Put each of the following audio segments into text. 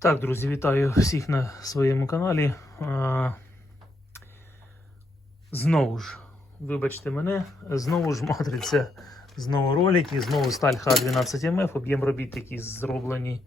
Так, друзі, вітаю всіх на своєму каналі. Знову ж, вибачте мене, знову ж матриця, знову ролики, знову сталь Х12МФ, об'єм робіт, які зроблені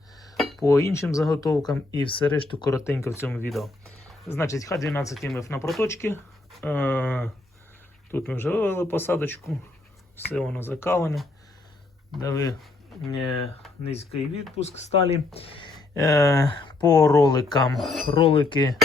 по іншим заготовкам, і все решту коротенько в цьому відео. Значить, Х12МФ на проточки. Тут ми вже вивели посадочку, все воно закалене. Дали е, низький відпуск сталі. Е, По роликам. Ролики.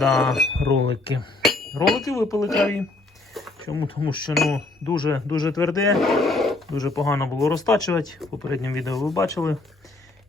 Да, ролики. Ролики випали крові. Чому? Тому що ну, дуже, дуже тверде, дуже погано було розтачувати. В попередньому відео ви бачили,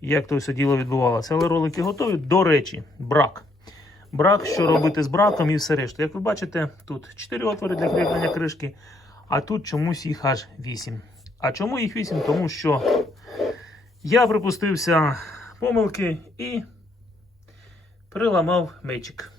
як то все діло відбувалося. Але ролики готові. До речі, брак. Брак, що робити з браком і все решту. Як ви бачите, тут 4 отвори для кріплення кришки, а тут чомусь їх аж 8. А чому їх 8? Тому що я припустився помилки і приламав мечик.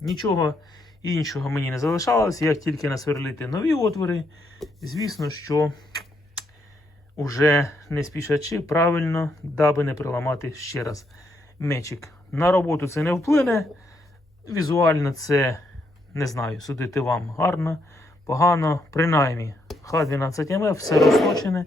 Нічого іншого мені не залишалось, як тільки насверлити нові отвори. Звісно, що уже не спішачи правильно, даби не приламати ще раз мечик. На роботу це не вплине. Візуально це не знаю, судити вам гарно, погано. Принаймні, Х12МФ, все розточене,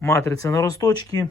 матриця на розточці.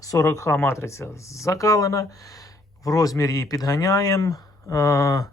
Е, 40Х матриця закалена. В розмір її підганяємо е,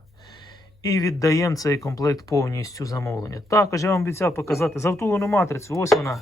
і віддаємо цей комплект повністю замовлення. Також я вам обіцяв показати завтулену матрицю. Ось вона.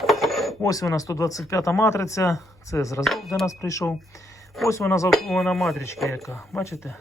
Ось вона 125 матриця. Це зразок до нас прийшов. Ось вона завтулена матричка, яка. Бачите?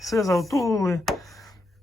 Все завтулили.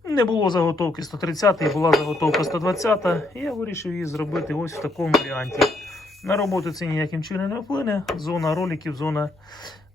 Не було заготовки 130 була заготовка 120 І я вирішив її зробити ось в такому варіанті. На роботу це ніяким чином не вплине. Зона роликів, зона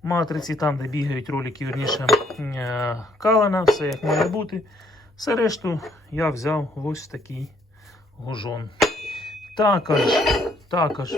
матриці, там, де бігають ролики, вірніше е, калена, все як має бути. Все решту я взяв ось такий гужон. Також, також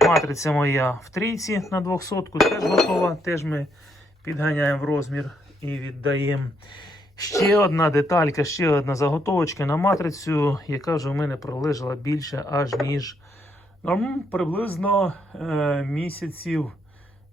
матриця моя в трійці на 200 теж готова. Теж ми підганяємо в розмір і віддаємо. Ще одна деталька, ще одна заготовочка на матрицю, яка вже в мене пролежала більше аж ніж ну, приблизно е, місяців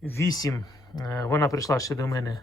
8. Е, вона прийшла ще до мене,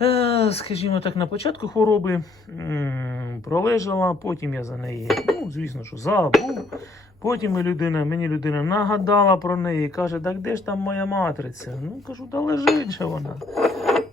е, скажімо так, на початку хвороби. М, пролежала, потім я за неї, ну, звісно, що забув. Потім людина, мені людина нагадала про неї і каже, так де ж там моя матриця? Ну, кажу, да лежить же вона.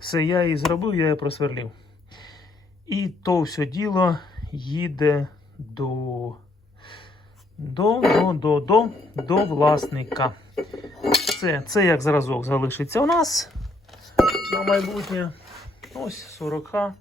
Все, я її зробив, я її просверлив. І то все діло їде до, до, до, до, до, до власника. Це, це як зразок залишиться у нас на майбутнє. Ось 40Х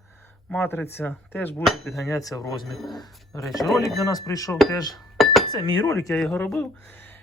матриця теж буде підганятися в розмір. До речі, ролик до нас прийшов теж. Це мій ролик, я його робив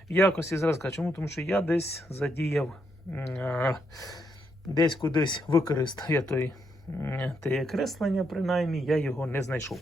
в якості зразка. Чому? Тому що я десь задіяв, десь кудись використав я той, те креслення, принаймні, я його не знайшов.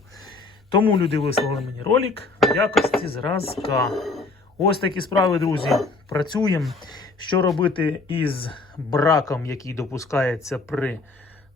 Тому люди вислали мені ролик в якості зразка. Ось такі справи, друзі. Працюємо. Що робити із браком, який допускається при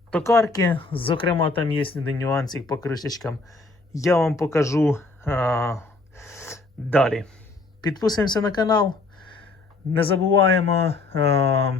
токарці. Зокрема, там є один нюансик по кришечкам. Я вам покажу а, далі. Підписуємося на канал. Не забуваємо а,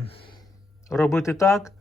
робити так.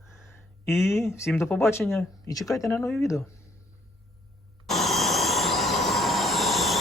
І всім до побачення. І чекайте на нові відео.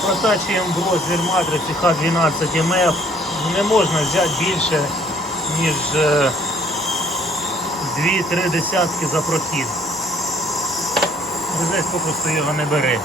Протачуємо в розмір матриці Х12 МФ. Не можна взяти більше, ніж 2-3 десятки за прохід. Резець попросту його не бере.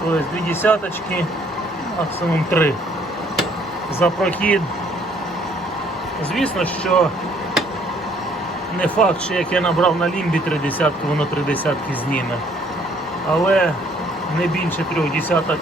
Тобто дві десяточки, максимум 3 за прохід. Звісно, що не факт, що як я набрав на лімбі 3 десятки, воно 3 десятки зніме. Але не більше трьох десяток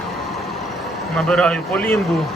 набираю по лімбу.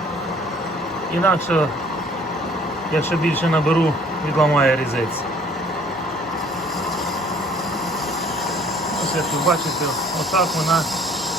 Інакше, якщо більше наберу, відламає різець. Ось як ви бачите, отак вона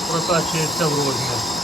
протачується в розмір.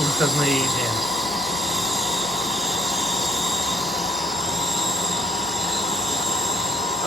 Ось з неї йде.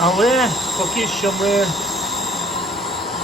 Але поки що ми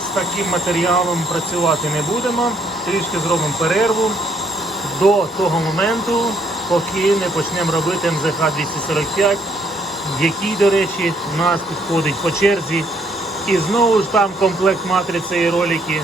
з таким матеріалом працювати не будемо. Трішки зробимо перерву до того моменту, поки не почнемо робити МЗХ 245, який, до речі, у нас підходить по черзі. І знову ж там комплект матриці і ролики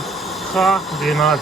Х12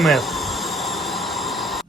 МФ.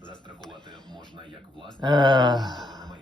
Застрахувати можна як власне, Е,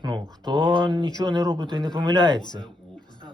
ну, хто нічого не робить, той не помиляється.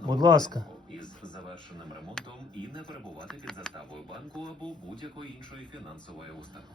Будь ласка. із завершеним ремонтом і не перебувати під заставою банку або будь-якої іншої фінансової установи.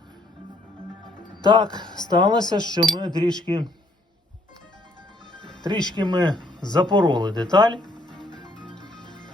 Так, сталося, що ми трішки. Трішки ми запороли деталь.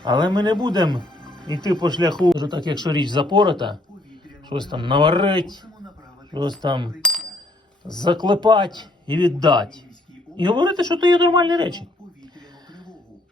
Але ми не будемо йти по шляху, так, якщо річ запорота, щось там наварить, щось там заклепать і віддать. І говорити, що то є нормальні речі.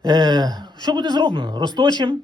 Е, що буде зроблено? Розточимо,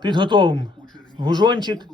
підготовимо гужончик,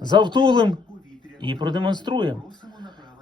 завтулим і продемонструємо,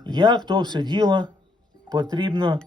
як то все діло потрібно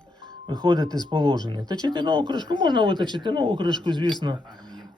виходити з положення. Точити нову кришку можна виточити нову кришку, звісно,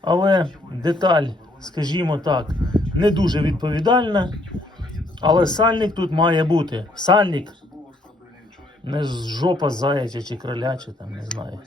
але деталь, скажімо так, не дуже відповідальна. Але сальник тут має бути. Сальник. Не з жопа заяча чи кроляча, там не знаю.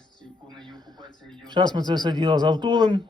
Зараз ми це все діло завтулим,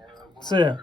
це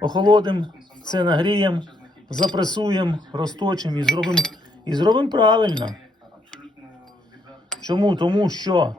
охолодимо, це нагріємо, запресуємо, розточимо і зробимо і зробимо правильно. Чому? Тому що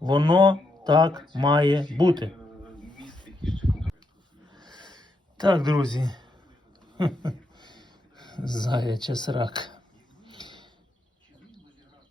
воно так має бути. Так, друзі. Заяча срак.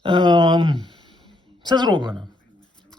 Ем, все зроблено.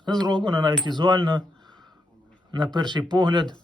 Все зроблено навіть візуально. На перший погляд.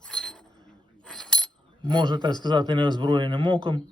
Можна так сказати, неозброєним оком.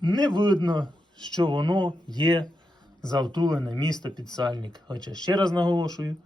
Не видно, що воно є завтулене місто підсальник. Хоча ще раз наголошую,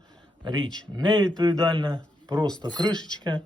річ невідповідальна, просто кришечка.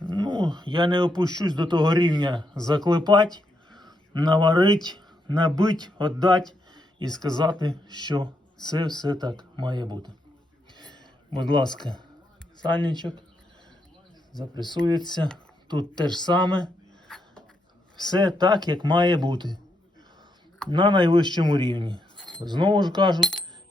Ну, я не опущусь до того рівня заклепать, наварить, набить, отдать і сказати, що це все так має бути. Будь ласка, сальничок запресується. Тут те ж саме. Все так, як має бути. На найвищому рівні. Знову ж кажу,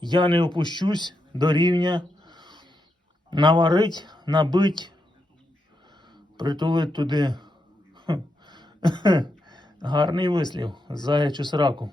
я не опущусь до рівня наварить, набить, притулить туди. Гарний вислів. Заячу сраку.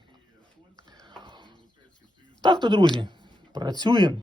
Так то, друзі, працюємо.